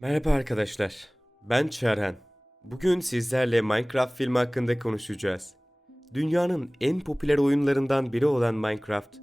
Merhaba arkadaşlar. Ben Çaren. Bugün sizlerle Minecraft filmi hakkında konuşacağız. Dünyanın en popüler oyunlarından biri olan Minecraft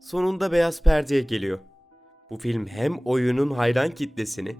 sonunda beyaz perdeye geliyor. Bu film hem oyunun hayran kitlesini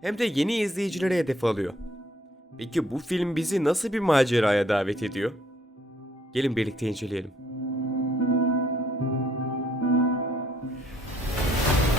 hem de yeni izleyicilere hedef alıyor. Peki bu film bizi nasıl bir maceraya davet ediyor? Gelin birlikte inceleyelim.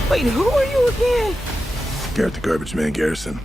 Wait, who are you again? Garrett the Garbage Man Garrison.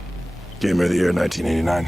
Gamer of the Year 1989.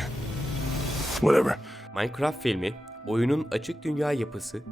Whatever. Minecraft filmi, oyunun açık dünya yapısı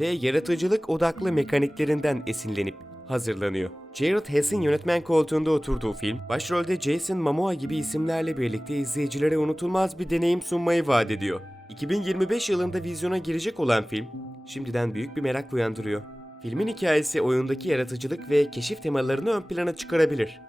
ve yaratıcılık odaklı mekaniklerinden esinlenip hazırlanıyor. Jared Hess'in yönetmen koltuğunda oturduğu film, başrolde Jason Momoa gibi isimlerle birlikte izleyicilere unutulmaz bir deneyim sunmayı vaat ediyor. 2025 yılında vizyona girecek olan film, şimdiden büyük bir merak uyandırıyor. Filmin hikayesi oyundaki yaratıcılık ve keşif temalarını ön plana çıkarabilir.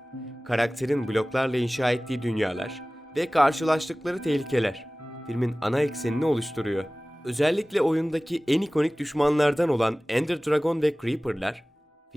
Karakterin bloklarla inşa ettiği dünyalar ve karşılaştıkları tehlikeler filmin ana eksenini oluşturuyor. Özellikle oyundaki en ikonik düşmanlardan olan Ender Dragon ve Creeper'lar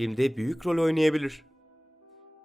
filmde büyük rol oynayabilir.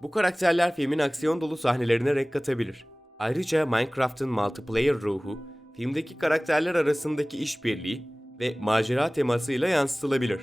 Bu karakterler filmin aksiyon dolu sahnelerine renk katabilir. Ayrıca Minecraft'ın multiplayer ruhu, filmdeki karakterler arasındaki işbirliği ve macera temasıyla yansıtılabilir.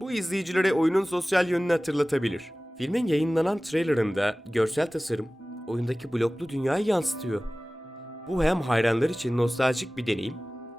Bu izleyicilere oyunun sosyal yönünü hatırlatabilir. Filmin yayınlanan trailerında görsel tasarım oyundaki bloklu dünyayı yansıtıyor. Bu hem hayranlar için nostaljik bir deneyim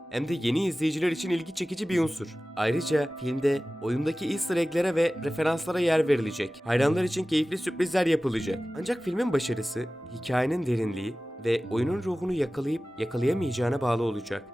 hem de yeni izleyiciler için ilgi çekici bir unsur. Ayrıca filmde oyundaki easter egg'lere ve referanslara yer verilecek. Hayranlar için keyifli sürprizler yapılacak. Ancak filmin başarısı, hikayenin derinliği ve oyunun ruhunu yakalayıp yakalayamayacağına bağlı olacak.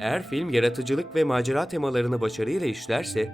Eğer film yaratıcılık ve macera temalarını başarıyla işlerse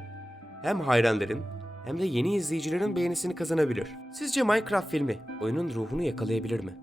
hem hayranların hem de yeni izleyicilerin beğenisini kazanabilir. Sizce Minecraft filmi oyunun ruhunu yakalayabilir mi?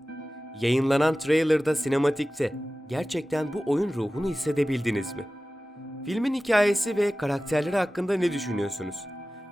Yayınlanan trailerda sinematikte gerçekten bu oyun ruhunu hissedebildiniz mi? Filmin hikayesi ve karakterleri hakkında ne düşünüyorsunuz?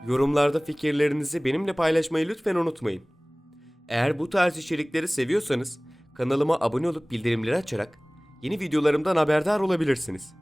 Yorumlarda fikirlerinizi benimle paylaşmayı lütfen unutmayın. Eğer bu tarz içerikleri seviyorsanız kanalıma abone olup bildirimleri açarak yeni videolarımdan haberdar olabilirsiniz.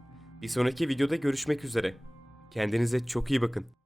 Bir sonraki videoda görüşmek üzere. Kendinize çok iyi bakın.